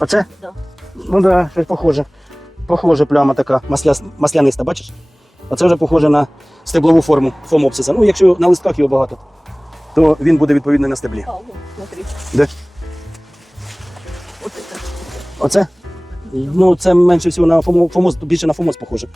Оце? Да. Ну да, щось похоже. Похоже, пляма така масля... масляниста, бачиш? Оце вже похоже на стеблову форму фомопсиса. Ну, якщо на листках його багато, то він буде відповідний на стеблі. А, смотри. Де? Оце? Ну, це менше всього на фомо, більше на фомоз похоже.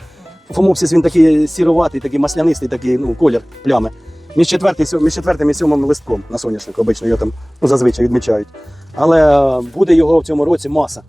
Фомопсис він такий сіроватий, такий маслянистий, такий ну, колір плями. Між, четвертим і сьомим листком на соняшнику, обично його там ну, зазвичай відмічають. Але е, буде його в цьому році маса.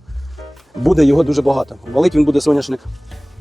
Буде його дуже багато. Валить він буде соняшник,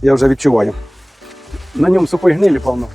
я вже відчуваю. На ньому сухої гнилі повно.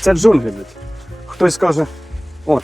Це джунглі, блядь. Хтось скаже, от,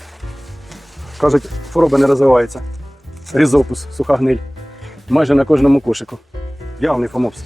кажуть, хвороба не розвивається. Різопус, суха гниль. Майже на кожному кошику. Явний фомопсис.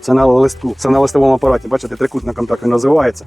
Це на листку, це на листовому апараті. Бачите, трикутником так він називається.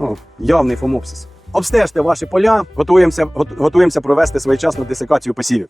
О, явний фомопсис. Обстежте ваші поля, готуємося, готуємося провести своєчасну десикацію посівів.